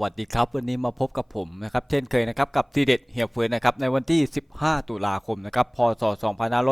วัสดีครับ วันนี้มาพบกับผมนะครับเช่นเคยนะครับกับทีเด็ดเฮียบเฟิร์นะครับในวันที่ 15 ตุลาคมนะครับพศ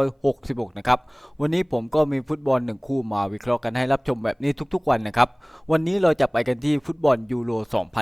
2566 นะครับวันนี้ผมก็มีฟุตบอลหนึ่งคู่มาวิเคราะห์กันให้รับชมแบบนี้ทุกๆวันนะครับวันนี้เราจะไปกันที่ฟุตบอลยูโร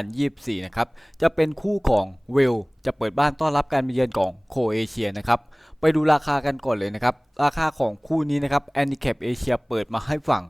2024 นะครับจะเป็นคู่ของเวลจะเปิดบ้านต้อนรับการมาเยือนของโคเอเชียนะครับไปดูราคากันก่อนเลยนะครับราคาของคู่นี้นะครับแอนดิแคปเอเชียเปิดมาให้ฝั่ง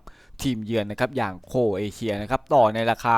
ทีมเยือนนะครับอย่างโคเอเชียนะครับต่อในราคา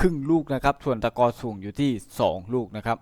ครึ่งลูกนะครับ ส่วนตะกอสูงอยู่ที่ 2 ลูกนะครับ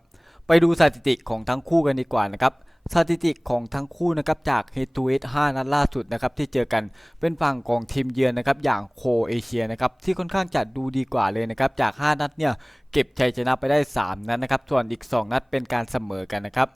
ไปดูสถิติของทั้งคู่กันดีกว่านะครับสถิติของทั้งคู่นะครับจาก Head to Head 5นัดล่าสุดนะครับที่เจอกันเป็นฝั่งของทีมเยือนนะครับอย่างโคเอเชียนะครับที่ค่อนข้างจะดูดีกว่าเลยนะครับจาก 5 นัดเนี่ยเก็บชัยชนะไปได้ 3 นัดนะครับส่วนอีก 2 นัดเป็นการเสมอกันนะครับ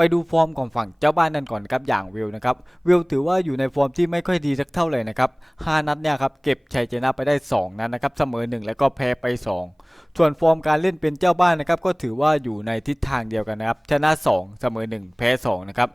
ไปดูฟอร์มของฝั่งเจ้าบ้านนั่นก่อนครับอย่างวิลนะครับวิลถือว่าอยู่ในฟอร์มที่ไม่ค่อยดีสักเท่าไหร่นะครับ5นัดเนี่ยครับเก็บชัยชนะไปได้ 2 นัดนะครับเสมอ 1 แล้วก็แพ้ไป 2 ส่วนฟอร์มการเล่นเป็นเจ้าบ้านนะครับก็ถือว่าอยู่ในทิศทางเดียวกันนะครับชนะ 2 เสมอ 1 แพ้2นะครับ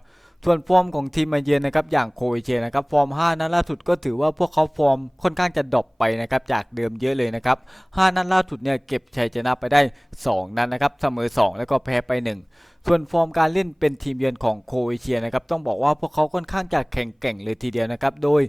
ส่วนฟอร์มของทีมมาเยือนนะครับอย่างโคเอเชียนะครับฟอร์ม 5 นัดล่าสุดก็ถือว่าพวกเขาฟอร์มค่อนข้างจะดรอปไปนะครับจากเดิมเยอะเลยนะครับ 5 นัดล่าสุดเนี่ยเก็บชัยชนะไปได้ 2 นัดนะครับเสมอ 2 แล้วก็แพ้ไป 1ส่วนฟอร์มการเล่นเป็นทีมเยือนของโคเอเชียนะครับต้องบอกว่าพวกเขาค่อนข้างจะแข็งแกร่งเลยทีเดียวนะครับโดย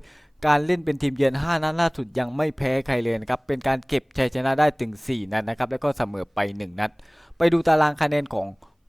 การเล่นเป็นทีมเยือน 5 นัดล่าสุดยังไม่แพ้ใครเลยนะครับเป็นการเก็บชัยชนะได้ถึง 4 นัดนะครับแล้วก็เสมอไป 1 นัด ไปดูตารางคะแนนของ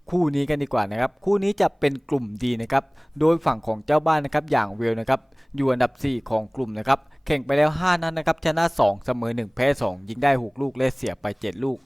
คู่นี้กันดีกว่านะครับ คู่นี้จะเป็นกลุ่มดีนะครับ โดยฝั่งของเจ้าบ้านนะครับอย่างเวลนะครับอยู่อันดับ 4 ของกลุ่มนะครับแข่งไปแล้ว 5 นัดนนะครับชนะ 2 เสมอ 1 แพ้ 2 ยิงได้ 6 ลูกและเสียไป 7 ลูก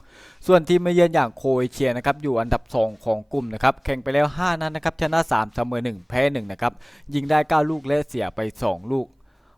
ส่วนทีมมาเยือนอย่างโคเอเชียนะครับอยู่อันดับ 2 ของกลุ่มนะครับแข่งไปแล้ว 5 นัดนนะครับชนะ 3 เสมอ 1 แพ้ 1 นะครับยิงได้ 9 ลูกและเสียไป 2 ลูก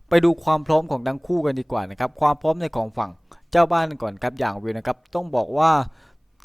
ไปดูความพร้อมของทั้งคู่กันดีกว่านะครับความพร้อมในของฝั่งเจ้าบ้านกันก่อนครับอย่างเวลนะครับต้องบอกว่า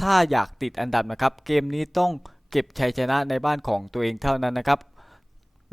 ถ้าอยากติดอันดับนะครับ เกมนี้ต้องเก็บชัยชนะในบ้านของตัวเองเท่านั้นนะครับ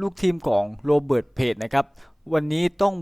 ลูกทีมของโรเบิร์ตเพจนะครับ วันนี้ต้อง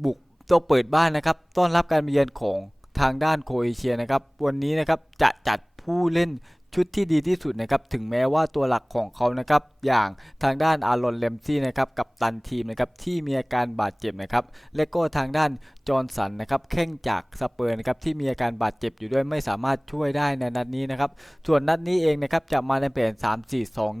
บุกต้องเปิดบ้านนะครับ ต้อนรับการมาเยือนของทางด้านโคเอเชียนะครับ วันนี้นะครับจะจัดผู้เล่น ชุดที่ดีที่สุดนะครับถึงแม้ว่าตัวหลักของเขานะครับอย่างทางด้านอารอนเลมซี่นะครับกับตันทีมนะครับที่มีอาการบาดเจ็บนะครับและก็ทางด้านจอร์นสันนะครับแข้งจากสเปอร์นะครับที่มีอาการบาดเจ็บอยู่ด้วยไม่สามารถช่วยได้ในนัดนี้นะครับส่วนนัดนี้เองนะครับจะมาในแผน 3 4 2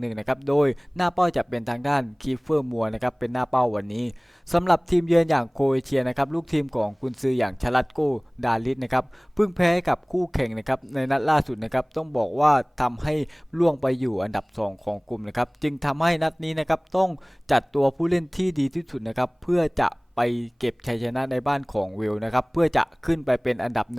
1นะครับโดยหน้าเป้าจะเป็นทางด้านคีเฟอร์มัวนะครับเป็นหน้าเป้าวันนี้สำหรับทีมเยือนอย่างโคเอเชียนะครับลูกทีมของกุนซืออย่างชลัดโกดาลิสนะครับเพิ่งแพ้กับคู่แข่งนะครับในนัดล่าสุดนะครับต้องบอกว่าทำให้ล่วงไปอยู่อันดับ 2 ของกลุ่มนะครับ จึงทำให้นัดนี้นะครับต้องจัดตัวผู้เล่นที่ดีที่สุดนะครับ เพื่อจะไปเก็บชัยชนะในบ้านของเวลนะครับ เพื่อจะขึ้นไปเป็นอันดับห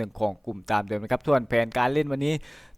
นึ่งของกลุ่มตามเดิมนะครับ ส่วนแผนการเล่นวันนี้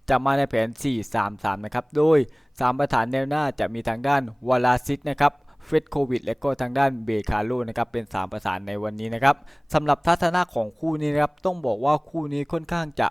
จะมาในแผน 4-3-3 นะครับ โดย 3 ประธานแนวหน้าจะมีทางด้านวลาซิตนะครับเฟดโควิด และก็ทางด้านเบคาโลนะครับเป็น 3 ประธานในวันนี้นะครับสำหรับทัศนะของคู่นี้นะครับต้องบอกว่าคู่นี้ค่อนข้างจะ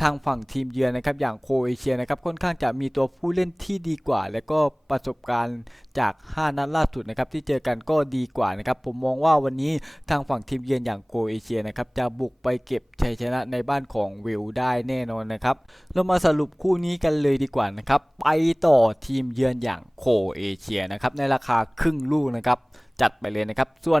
ทางฝั่งทีมเยือนนะครับอย่างโคเอเชียนะครับค่อนข้างจะมีตัวผู้เล่นที่ดีกว่า และก็ประสบการณ์จาก 5 นัดล่าสุดนะครับที่เจอกันก็ดีกว่านะครับผมมองว่าวันนี้ทางฝั่งทีมเยือนอย่างโคเอเชียนะครับจะบุกไปเก็บชัยชนะในบ้านของวิลได้แน่นอนนะครับเรามาสรุปคู่นี้กันเลยดีกว่านะครับไปต่อทีมเยือนอย่างโคเอเชียนะครับในราคาครึ่งลูกนะครับ จัดไปเลยนะครับ ส่วน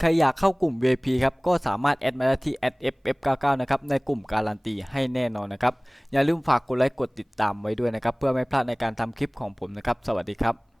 ใครอยากเข้ากลุ่ม VIP ครับก็สามารถแอดมาได้ที่ @ff99 นะครับในกลุ่มการันตีให้แน่นอนนะครับอย่าลืมฝากกดไลค์กดติดตามไว้ด้วยนะครับเพื่อไม่พลาดในการทำคลิปของผมนะครับ สวัสดีครับ